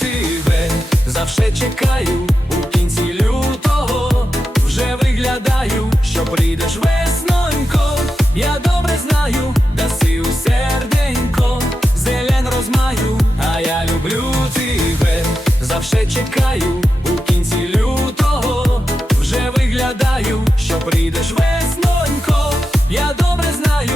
тебе, завше чекаю у кінці лютого. Вже виглядаю, що прийдеш веснонько. Я добре знаю, даси у серденько, зелен розмаю, а я люблю тебе, завше чекаю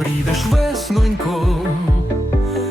прийдеш веснонько,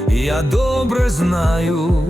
я добре знаю,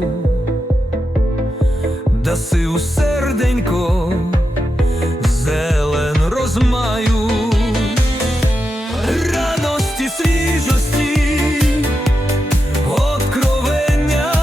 даси у серденько, зелен розмаю, радості, свіжості, откровення,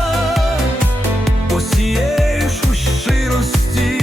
посієш у щирості,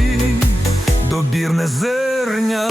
добірне зерня.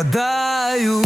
Виглядаю.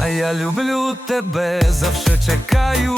А я люблю тебе, завше чекаю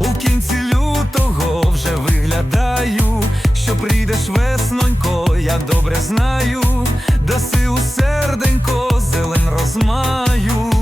у кінці лютого, вже виглядаю, що прийдеш веснонько, я добре знаю, даси у серденько, зелен розмаю.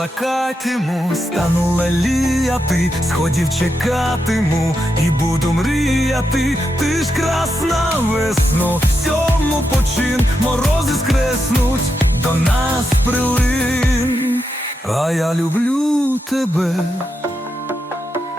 Плакатиму, стану леліяти, сходів чекатиму і буду мріяти. Ти ж красна весно, сьому почин, морози скреснуть, до нас прилин. А я люблю тебе,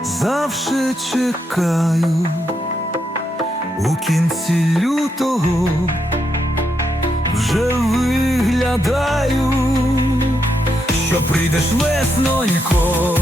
завжди чекаю у кінці лютого вже виглядаю, що прийдеш веснонько,